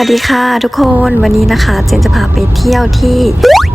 วัสดีค่ะทุกคนวันนี้นะคะ เจนจะพาไปเที่ยวที่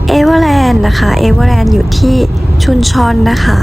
เอเวอร์แลนด์นะคะเอเวอร์แลนด์อยู่ที่ชุนชอนนะคะ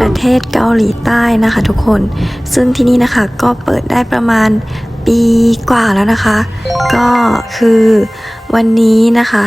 ประเทศเกาหลีใต้นะคะ ทุกคน ซึ่งที่นี่นะคะก็เปิดได้ประมาณปีกว่าแล้วนะคะ ก็คือวันนี้นะคะ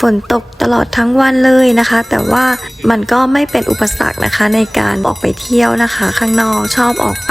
ฝนตกตลอดทั้งวันเลยนะคะ แต่ว่ามันก็ไม่เป็นอุปสรรคนะคะ ในการออกไปเที่ยวนะคะ ข้างนอกชอบออกไป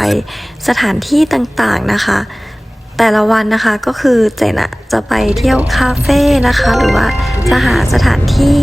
สถานที่ต่างๆนะคะ แต่ละวันนะคะก็คือเจนอะจะไปเที่ยวคาเฟ่นะคะ หรือว่าจะหาสถานที่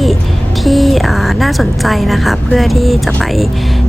ที่น่าสนใจนะคะ เพื่อที่จะไป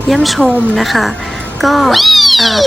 เยี่ยมชมนะคะ ก็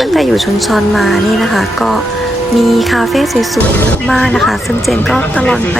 ตั้งแต่อยู่ชนชอนมานี่นะคะ ก็มีคาเฟ่สวยๆเยอะมากนะคะ ซึ่งเจนก็ตลอดไป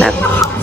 แบบ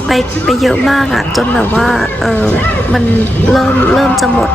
ไปไปเยอะมากอะจนแบบว่าเออมันเริ่มเริ่มจะหมด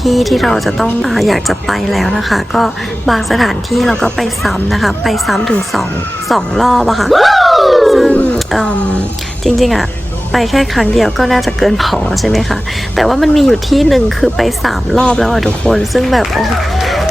ที่ที่เราจะต้องออยากจะไปแล้วนะคะ ก็บางสถานที่เราก็ไปซ้ำนะคะ ไปซ้ำถึงสองสองรอบอะค่ะ ซึ่งจริงๆอะไปแค่ครั้งเดียวก็น่าจะเกินพอใช่ไหมคะ แต่ว่ามันมีอยู่ที่หนึ่งคือไปสามรอบแล้วอะทุกคน ซึ่งแบบโอ้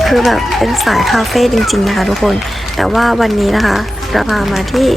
คือแบบเป็นสายคาเฟ่จริง ๆ นะคะ ทุกคน แต่ว่าวันนี้นะคะเราพามาที่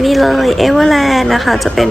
ที่นี่เลยเอเวอร์แลนด์นะคะจะเป็น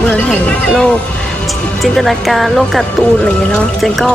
เมืองแห่งโลกจินตนาการโลกการ์ตูนอะไรอย่างเงี้ยเนาะเจนก็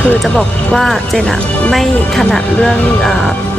คือจะบอกว่าเจนอะไม่ถนัดเรื่องอ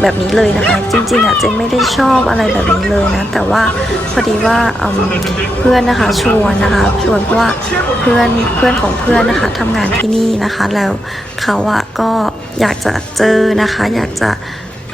แบบนี้เลยนะคะ จริงๆอะเจนไม่ได้ชอบอะไรแบบนี้เลยนะ แต่ว่าพอดีว่าเพื่อนนะคะชวนนะคะชวนเพราะว่าเพื่อนเพื่อนของเพื่อนนะคะทำงานที่นี่นะคะ แล้วเขาอะก็อยากจะเจอนะคะ อยากจะ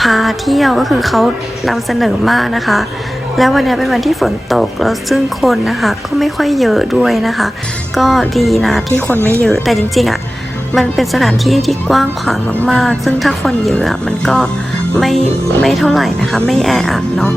พาเที่ยวก็คือเขานำเสนอมากนะคะ แล้ววันนี้เป็นวันที่ฝนตกแล้วซึ่งคนนะคะ ก็ไม่ค่อยเยอะด้วยนะคะ ก็ดีนะที่คนไม่เยอะแต่จริงๆอะ่ะมันเป็นสถานที่ที่กว้างขวางมากๆ ซึ่งถ้าคนเยอะอะมันก็ไม่ไม่เท่าไหร่นะคะ ไม่แออัดเนาะ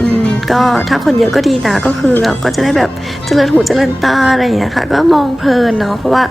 อืมก็ถ้าคนเยอะก็ดีนะก็คือเราก็จะได้แบบเจริญหูเจริญตาอะไรอย่างเงี้ยค่ะ ก็มองเพลินเนาะเพราะว่า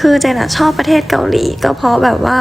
คือเจนะชอบประเทศเกาหลี ก็เพราะแบบว่า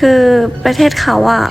คือประเทศเขาอะ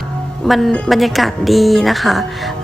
มันบรรยากาศดีนะคะ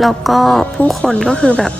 แล้วก็ผู้คนก็คือแบบ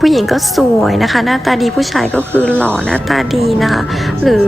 ผู้หญิงก็สวยนะคะ หน้าตาดีผู้ชายก็คือหล่อหน้าตาดีนะคะ หรือ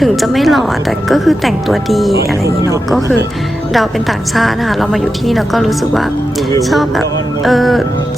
ถึงจะไม่หล่อแต่ก็คือแต่งตัวดีอะไรอย่างนี้เนาะก็คือเราเป็นต่างชาตินะคะ เรามาอยู่ที่นี่เราก็รู้สึกว่าชอบแบบเออ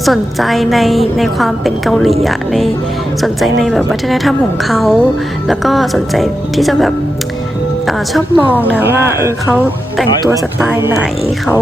สนใจในในความเป็นเกาหลีอะในสนใจในแบบวัฒนธรรมของเขา แล้วก็สนใจที่จะแบบ อชอบมองนะว่าเออเขาแต่งตัวสไตล์ไหนเขา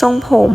ทรงผม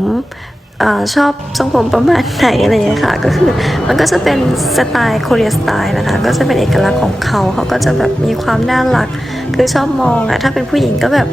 อชอบทรงผมประมาณไหนอะไรอย่างเงี้ยค่ะก็คือมันก็จะเป็นสไตล์โคเรียสไตล์นะคะก็จะเป็นเอกลักษณ์ของเขาเขาก็จะแบบมีความน่ารัก คือชอบมองอะถ้าเป็นผู้หญิงก็แบบ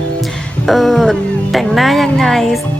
เออแต่งหน้ายังไง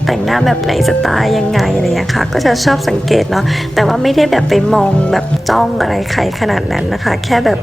แต่งหน้าแบบไหนสไตล์ยังไงอะไรอย่างเงี้ค่ะก็จะชอบสังเกตเนาะแต่ว่าไม่ได้แบบไปมองแบบจ้องอะไรใครขนาดนั้นนะคะ แค่แบบ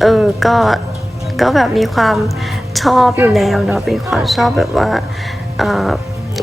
เออก็ ก็แบบมีความชอบอยู่แล้วเนาะมีความชอบแบบว่า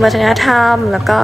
วัฒนธรรมแล้วก็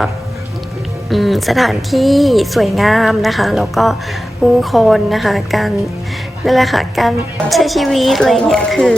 สถานที่สวยงามนะคะ แล้วก็ผู้คนนะคะ การนั่นแหละค่ะ การใช้ชีวิตอะไรเงี้ยคือ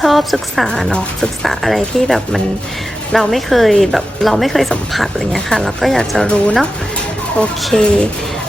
ชอบศึกษาเนาะศึกษาอะไรที่แบบมันเราไม่เคยแบบเราไม่เคยสัมผัสอะไรเงี้ยค่ะเราก็อยากจะรู้เนาะโอเค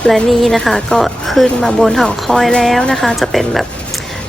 และนี่นะคะก็ขึ้นมาบนหอคอยแล้วนะคะ จะเป็นแบบ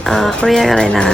เออเขาเรียกอะไรนะ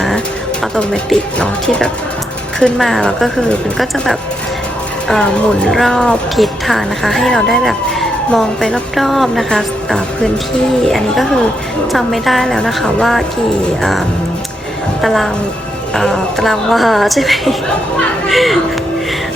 อัตโนมัติเนาะที่แบบขึ้นมาแล้วก็คือมันก็จะแบบหมุนรอบทิศทางนะคะ ให้เราได้แบบมองไปรอบๆนะคะพื้นที่อันนี้ก็คือจำไม่ได้แล้วนะคะว่ากี่ตารางตารางวาใช่ไหม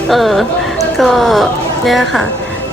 เออก็เนี่ยค่ะ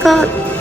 ก็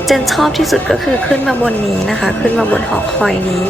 เจนชอบที่สุดก็คือขึ้นมาบนนี้นะคะ ขึ้นมาบนหอคอยนี้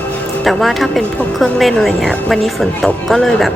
แต่ว่าถ้าเป็นพวกเครื่องเล่นอะไรเงี้ยวันนี้ฝนตกก็เลยแบบ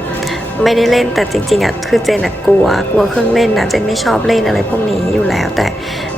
ไม่ได้เล่นแต่จริงๆอะคือเจนอะกลัวกลัวเครื่องเล่นนะเจนไม่ชอบเล่นอะไรพวกนี้อยู่แล้ว แต่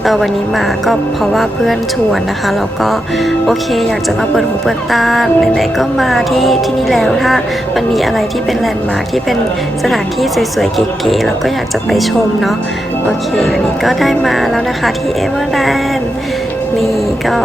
เออวันนี้มาก็เพราะว่าเพื่อนชวนนะคะแล้วก็โอเค อยากจะมาเปิดหูเปิดตาไหนๆก็มาที่ที่นี่แล้วถ้ามันมีอะไรที่เป็นแลนด์มาร์คที่เป็นสถานที่สวยๆเก๋ๆเราก็อยากจะไปชมเนาะโอเควันนี้ก็ได้มาแล้วนะคะที่เอเวอร์แลนด์นี่ก็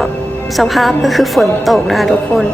สภาพก็คือฝนตกนะคะทุกคน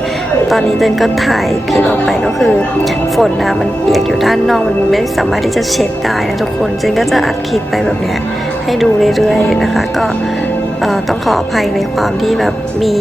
ตอนนี้เจนก็ถ่ายคลิปออกไปก็คือ ฝนนะมันเปียกอยู่ด้านนอกมันไม่สามารถที่จะเช็ดได้นะทุกคนเจนก็จะอัดคลิปไปแบบเนี้ยให้ดูเรื่อยๆนะคะ ก็ต้องขออภัยในความที่แบบมี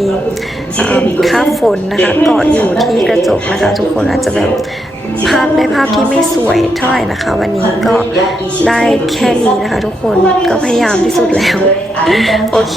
ค่าฝนนะคะเกาะอยู่ที่กระจกนะคะ ทุกคนอาจจะแบบ ภาพได้ภาพที่ไม่สวยเท่าไหร่นะคะ วันนี้ก็ได้แค่นี้นะคะ ทุกคนก็พยายามที่สุดแล้ว โอเค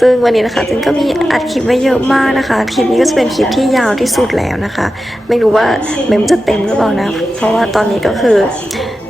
ซึ่งวันนี้นะคะเจนก็มีอัดคลิปไว้เยอะมากนะคะคลิปนี้ก็จะเป็นคลิปที่ยาวที่สุดแล้วนะคะ ไม่รู้ว่าเมมจะเต็มหรือเปล่านะ เพราะว่าตอนนี้ก็คือ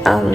เอิ่ม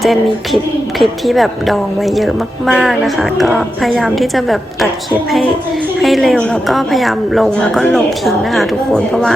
เจนมีคลิปคลิปที่แบบดองไว้เยอะมาก ๆนะคะ ก็พยายามที่จะแบบตัดคลิปให้ให้เร็วแล้วก็พยายามลงแล้วก็ลบทิ้งนะคะ ทุกคนเพราะว่า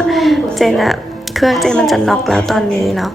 เจนอะ เครื่องเจนมันจะน็อกแล้วตอนนี้เนาะ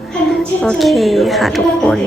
โอเคค่ะทุกคน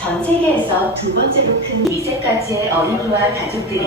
전 세계에서 두 번째로 큰 2세까지의 어린이와 가족들이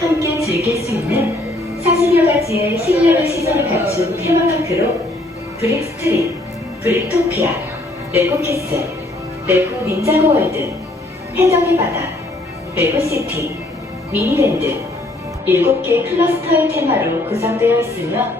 함께 즐길 수 있는 40여 가지의 신뢰의 시설을 갖춘 테마파크로 브릭스트릿, 브릭토피아, 레고키스, 레고 닌자고 월드, 해적의 바다, 레고시티, 미니랜드 7개 클러스터의 테마로 구성되어 있으며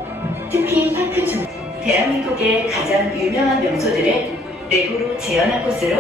특히 파크 중 대한민국의 가장 유명한 명소들을 레고로 재현한 곳으로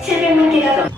700만 개가 넘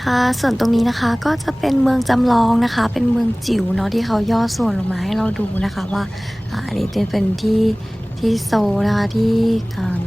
ค่ะส่วนตรงนี้นะคะก็จะเป็นเมืองจำลองนะคะ เป็นเมืองจิ๋วเนาะที่เขาย่อส่วนลงมาให้เราดูนะคะว่าอ่าอันนี้จะเป็นที่ที่โซลนะคะที่อืม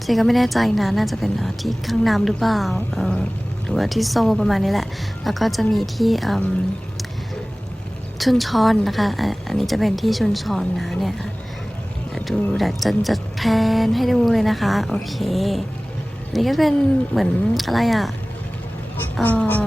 เจก็ไม่แน่ใจนะน่าจะเป็นอ่าที่ข้างน้ำหรือเปล่าเออหรือว่าที่โซลประมาณนี้แหละ แล้วก็จะมีที่อืม ชุนชอนนะคะ อันนี้จะเป็นที่ชุนชอนนะเนี่ยดูแดดจะจะแพนให้ดูเลยนะคะ โอเค อันนี้ก็เป็นเหมือนอะไรอะ เออ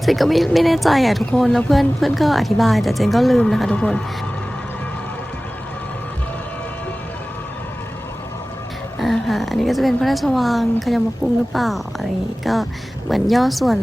เจนก็ไม่ไม่แน่ใจอะทุกคน แล้วเพื่อนเพื่อนก็อธิบายแต่เจนก็ลืมนะคะทุกคน อ่าค่ะอันนี้ก็จะเป็นพระราชวังขยมกุงหรือเปล่าอะไรก็เหมือนย่อส่วน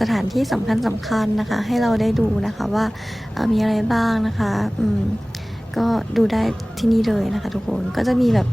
สถานที่สำคัญสำคัญนะคะ ให้เราได้ดูนะคะว่ามีอะไรบ้างนะคะอืมก็ดูได้ที่นี่เลยนะคะ ทุกคนก็จะมีแบบ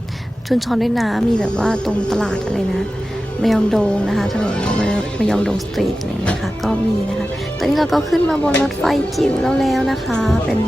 ชุนชอนด้วยนะมีแบบว่าตรงตลาดอะไรนะมยองโดงนะคะถนนมยองโดงสตรีทอะไรอย่างเงี้ยค่ะก็มีนะคะ ตอนนี้เราก็ขึ้นมาบนรถไฟจิ๋วแล้วแล้วนะคะ เป็น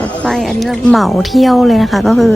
รถไฟอันนี้เราเหมาเที่ยวเลยนะคะ ก็คือ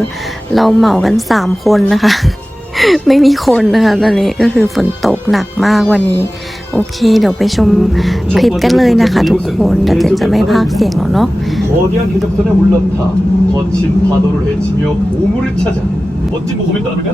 เราเหมากันสามคนนะคะ ไม่มีคนนะคะ ตอนนี้ก็คือฝนตกหนักมากวันนี้ โอเค เดี๋ยวไปชมคลิปกันเลยนะคะ ทุกคนแต่เจนจะไม่พากย์เสียงหรอกเนาะ 거대한 해적선에 올라타 거친 파도를 헤치며 보물을 찾아 멋진 모험에 떠나면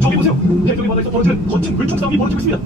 저기 보세요 해적의 바다에서 벌어지는 거친 물총 싸움이 벌어지고 있습니다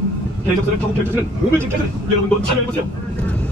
해적선을 타고 펼쳐지는 보물 짓기를 여러분도 참여해보세요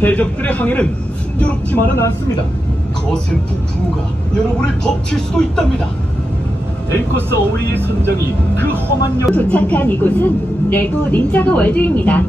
해적들의 항해는 순조롭지만은 않습니다 거센 폭풍우가 여러분을 덮칠 수도 있답니다 앵커스 어우리의 선장이 그 험한 역 도착한 이곳은 레고 닌자고 월드입니다.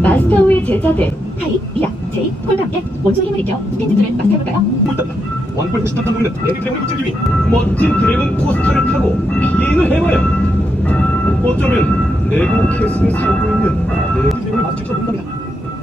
마스터우의 제자들 하이, 미야, 제이, 콜과 함께 원소의 힘을 입혀 스피드들을 마스터해볼까요? 있답니다 왕벌 스타 탐구는 에드드래곤을 붙이기 위해 멋진 드래곤 코스터를 타고 비행을 해봐요 어쩌면 레고 캐슬에 살고 있는 에드드래곤을 마주쳐 본답니다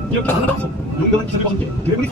이렇게 아름다워서 용감한 기사들과 함께 드래곤이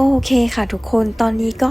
โอเคค่ะทุกคนตอนนี้ก็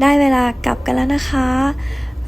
ได้เวลากลับกันแล้วนะคะ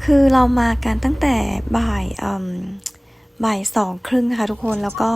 คือเรามากันตั้งแต่บ่ายบ่ายสองครึ่งนะคะทุกคนแล้วก็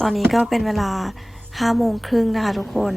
ตอนนี้ก็เป็นเวลาห้าโมงครึ่งนะคะทุกคน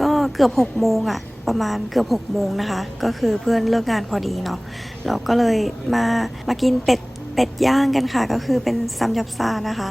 ก็เกือบหกโมงอะประมาณเกือบหกโมงนะคะ ก็คือเพื่อนเลิกงานพอดีเนาะเราก็เลยมามากินเป็ดเป็ดย่างกันค่ะ ก็คือเป็นซัมยับซานะคะ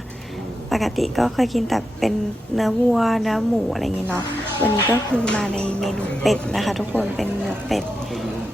ปกติก็เคยกินแต่เป็นเนื้อวัวเนื้อหมูอะไรอย่างงี้เนาะวันนี้ก็คือมาในเมนูเป็ดนะคะ ทุกคนเป็นเนื้อเป็ด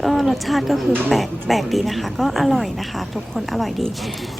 ก็รสชาติก็คือแปลกแปลกดีนะคะ ก็อร่อยนะคะ ทุกคนอร่อยดี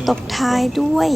ตบท้ายด้วย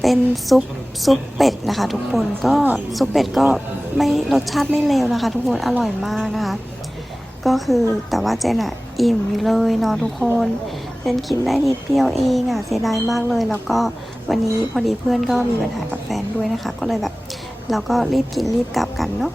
เป็นซุปซุปเป็ดนะคะ ทุกคนก็ซุปเป็ดก็ไม่รสชาติไม่เลวนะคะ ทุกคนอร่อยมากนะคะ ก็คือแต่ว่าเจนอะอิ่มอยู่เลยเนาะทุกคนเจนกินได้นิดเดียวเองอะเสียดายมากเลยแล้วก็ วันนี้พอดีเพื่อนก็มีปัญหากับแฟนด้วยนะคะ ก็เลยแบบเราก็รีบกินรีบกลับกันเนาะ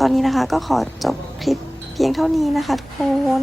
ตอนนี้นะคะก็ขอจบคลิปเพียงเท่านี้นะคะทุกคน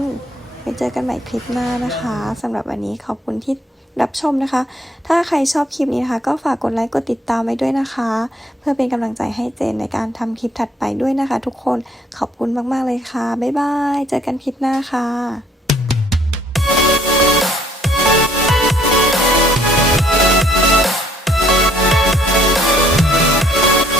ไปเจอกันใหม่คลิปหน้านะคะสำหรับวันนี้ขอบคุณที่รับชมนะคะ ถ้าใครชอบคลิปนี้นะคะ ก็ฝากกดไลค์กดติดตามไว้ด้วยนะคะ เพื่อเป็นกำลังใจให้เจนในการทำคลิปถัดไปด้วยนะคะ ทุกคนขอบคุณมากๆเลยค่ะ บ๊ายบาย เจอกันคลิปหน้าค่ะ